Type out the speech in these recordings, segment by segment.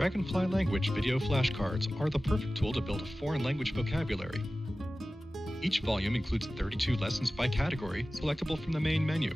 Dragonfly Language video flashcards are the perfect tool to build a foreign language vocabulary. Each volume includes 32 lessons by category, selectable from the main menu.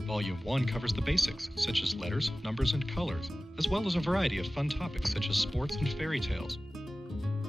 Volume 1 covers the basics, such as letters, numbers, and colors, as well as a variety of fun topics such as sports and fairy tales.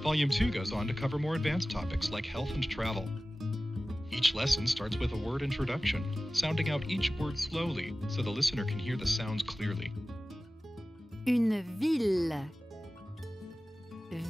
Volume 2 goes on to cover more advanced topics like health and travel. Each lesson starts with a word introduction, sounding out each word slowly so the listener can hear the sounds clearly. Une ville.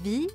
Ville.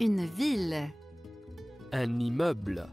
Une ville. Un immeuble.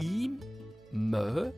Immeuble.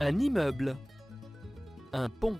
Un immeuble. Un pont.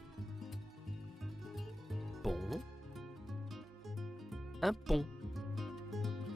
Pont. Un pont.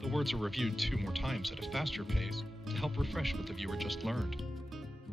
The words are reviewed two more times at a faster pace to help refresh what the viewer just learned.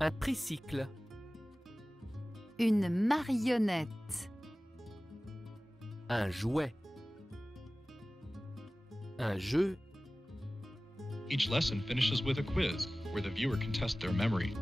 Un tricycle. Une marionnette. Un jouet. Un jeu. Each lesson finishes with a quiz where the viewer can test their memory.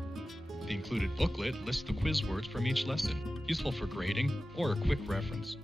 The included booklet lists the quiz words from each lesson, useful for grading or a quick reference.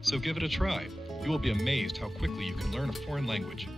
So give it a try. You will be amazed how quickly you can learn a foreign language